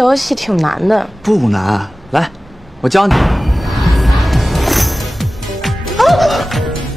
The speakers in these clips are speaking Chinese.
游戏挺难的。不难，来，我教你。啊，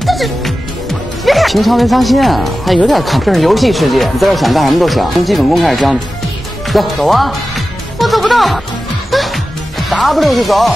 但是平常没发现啊，还有点看。这是游戏世界，你在这想干什么都行。从基本功开始教你，走走啊！我走不动。W 就走。啊！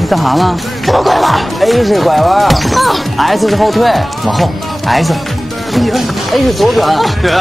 你干啥呢？怎么拐弯？A 是拐弯啊，S 是后退，往后，S。A 是左转。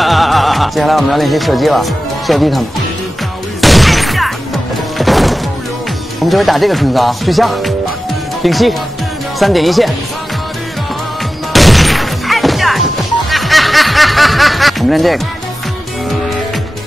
接下来我们要练习射击了，射击他们。我们这回打这个瓶子啊，举枪，屏息，三点一线。我们练这个。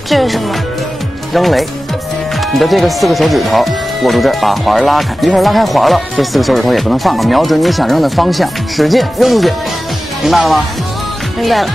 这是什么？扔雷。你的这个四个手指头握住这儿，把环拉开，一会儿拉开环了，这四个手指头也不能放了，瞄准你想扔的方向，使劲扔出去，明白了吗？明白了。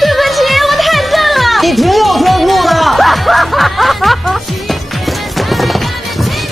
对不起，我太笨了。你挺有天赋的。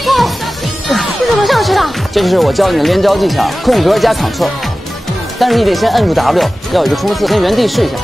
哦，你怎么上去的？这就是我教你的连招技巧，空格加 Ctrl，但是你得先摁住 W，要有一个冲刺，先原地试一下。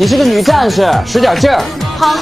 你是个女战士，使点劲儿。好。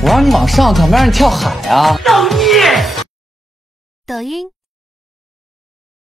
我让你往上跳，没让你跳海啊！造孽！抖音。